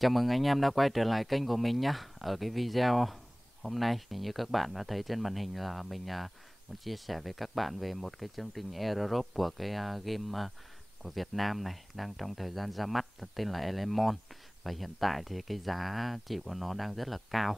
Chào mừng anh em đã quay trở lại kênh của mình nhé Ở cái video hôm nay thì như các bạn đã thấy trên màn hình là mình à, muốn chia sẻ với các bạn về một cái chương trình airdrop của cái à, game à, của Việt Nam này đang trong thời gian ra mắt à, tên là Elemon. Và hiện tại thì cái giá trị của nó đang rất là cao.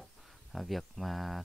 Việc mà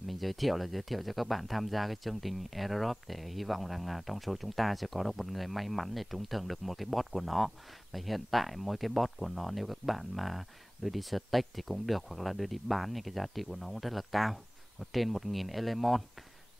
mình giới thiệu là giới thiệu cho các bạn tham gia cái chương trình airdrop để hy vọng rằng là trong số chúng ta sẽ có được một người may mắn để trúng thưởng được một cái bot của nó. Và hiện tại mỗi cái bot của nó nếu các bạn mà đưa đi stake thì cũng được hoặc là đưa đi bán thì cái giá trị của nó cũng rất là cao có trên 1.000 Elemon.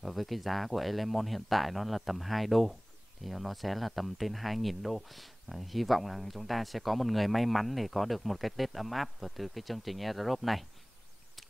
Và với cái giá của Elemon hiện tại nó là tầm 2 đô thì nó sẽ là tầm trên 2.000 đô. À, hy vọng là chúng ta sẽ có một người may mắn để có được một cái Tết ấm áp và từ cái chương trình airdrop này.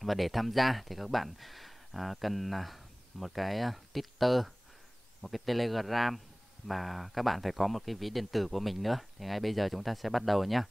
Và để tham gia thì các bạn à, cần à, một cái à, Twitter một cái Telegram và các bạn phải có một cái ví điện tử của mình nữa. Thì ngay bây giờ chúng ta sẽ bắt đầu nhé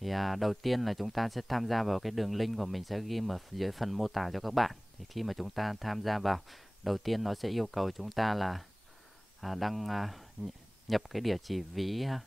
thì à, đầu tiên là chúng ta sẽ tham gia vào cái đường link của mình sẽ ghi ở dưới phần mô tả cho các bạn. Thì khi mà chúng ta tham gia vào đầu tiên nó sẽ yêu cầu chúng ta là à, đăng à, nhập cái địa chỉ ví à,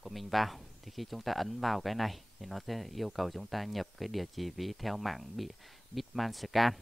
của mình vào. Thì khi chúng ta ấn vào cái này thì nó sẽ yêu cầu chúng ta nhập cái địa chỉ ví theo mạng bị Bitman Scan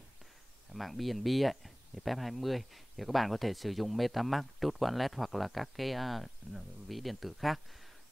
mạng BNB ấy thì PEP 20 thì các bạn có thể sử dụng MetaMask, Trust Wallet hoặc là các cái uh, ví điện tử khác.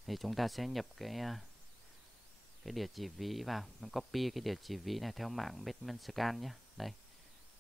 Thì chúng ta sẽ nhập cái uh, cái địa chỉ ví vào mình copy cái địa chỉ ví này theo mạng Bitman Scan nhé. Đây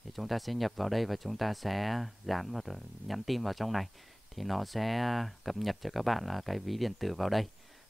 thì chúng ta sẽ nhập vào đây và chúng ta sẽ dán vào nhắn tin vào trong này. Thì nó sẽ cập nhật cho các bạn là cái ví điện tử vào đây.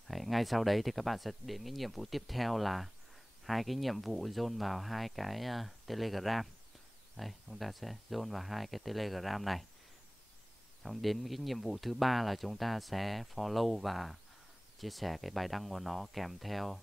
Đấy, ngay sau đấy thì các bạn sẽ đến cái nhiệm vụ tiếp theo là hai cái nhiệm vụ dồn vào hai cái uh, telegram đây chúng ta sẽ dồn vào hai cái telegram này. Xong đến cái nhiệm vụ thứ ba là chúng ta sẽ follow và chia sẻ cái bài đăng của nó kèm theo.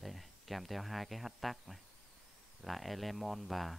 Đây này, kèm theo hai cái hashtag này là Elemon và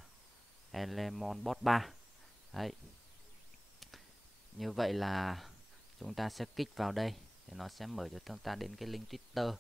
Elemon bot 3 đấy. Như vậy là chúng ta sẽ kích vào đây thì nó sẽ mở cho chúng ta đến cái link Twitter.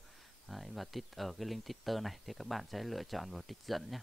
Đấy, và tít ở cái link Twitter này thì các bạn sẽ lựa chọn vào trích dẫn nhé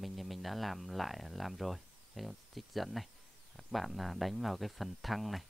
mình thì mình đã làm lại làm rồi. Cái trích dẫn này các bạn là đánh vào cái phần thăng này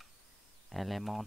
element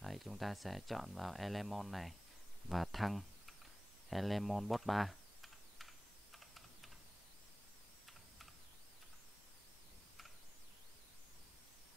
Đấy, chúng ta sẽ chọn vào element này và thăng element bot 3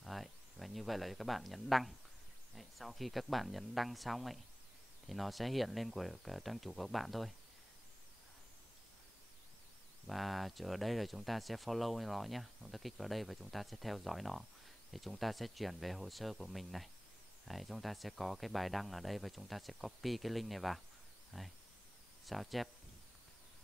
Đấy, và như vậy là các bạn nhấn đăng. Đấy, sau khi các bạn nhấn đăng xong ấy thì nó sẽ hiện lên của trang chủ của các bạn thôi và ở đây là chúng ta sẽ follow nó nhé chúng ta kích vào đây và chúng ta sẽ theo dõi nó. Thì chúng ta sẽ chuyển về hồ sơ của mình này. Đấy, chúng ta sẽ có cái bài đăng ở đây và chúng ta sẽ copy cái link này vào. Đấy, sao chép?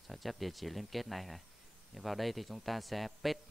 Sao chép địa chỉ liên kết này này. Thì vào đây thì chúng ta sẽ paste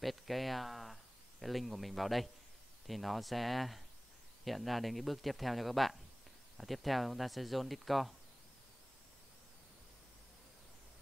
paste cái à, cái link của mình vào đây. Thì nó sẽ hiện ra đến cái bước tiếp theo cho các bạn. Và tiếp theo chúng ta sẽ zone discord.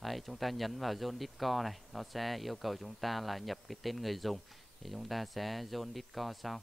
Đấy, chúng ta nhấn vào zone Discord này. Nó sẽ yêu cầu chúng ta là nhập cái tên người dùng. Thì chúng ta sẽ zone Discord xong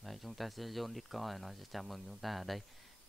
Đấy, chúng ta sẽ zone Discord này. Nó sẽ chào mừng chúng ta ở đây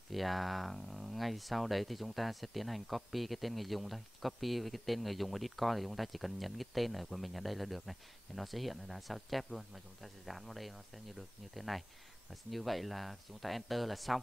thì à, ngay sau đấy thì chúng ta sẽ tiến hành copy cái tên người dùng thôi. Copy với cái tên người dùng của Discord thì chúng ta chỉ cần nhấn cái tên ở của mình ở đây là được này. Thì nó sẽ hiện ở đá sao chép luôn mà chúng ta sẽ dán vào đây nó sẽ như được như thế này. Và như vậy là chúng ta enter là xong.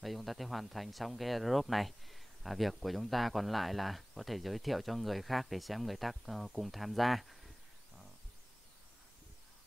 Và chúng ta sẽ hoàn thành xong cái drop này. À, việc của chúng ta còn lại là có thể giới thiệu cho người khác để xem người khác uh, ờ, cùng tham gia. Ờ,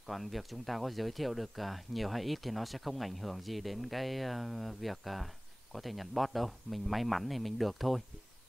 còn việc chúng ta có giới thiệu được uh, nhiều hay ít thì nó sẽ không ảnh hưởng gì đến cái uh, việc uh, có thể nhận bot đâu. Mình may mắn thì mình được thôi.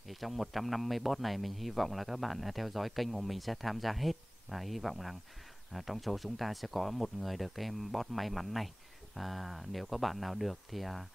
Thì trong 150 bot này mình hy vọng là các bạn à, theo dõi kênh của mình sẽ tham gia hết. Và hy vọng rằng à, trong số chúng ta sẽ có một người được cái bot may mắn này. À, nếu có bạn nào được thì à,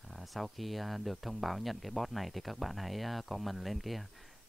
à, sau khi à, được thông báo nhận cái bot này thì các bạn hãy à, comment lên cái à,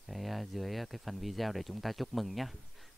cái à, dưới à, cái phần video để chúng ta chúc mừng nhé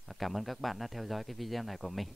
và cảm ơn các bạn đã theo dõi cái video này của mình.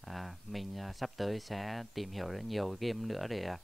À, mình à, sắp tới sẽ tìm hiểu rất nhiều game nữa để à,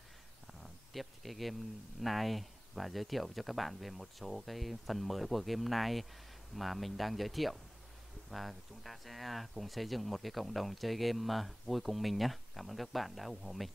tiếp cái game này và giới thiệu cho các bạn về một số cái phần mới của game này mà mình đang giới thiệu. Và chúng ta sẽ cùng xây dựng một cái cộng đồng chơi game à, vui cùng mình nhé. Cảm ơn các bạn đã ủng hộ mình.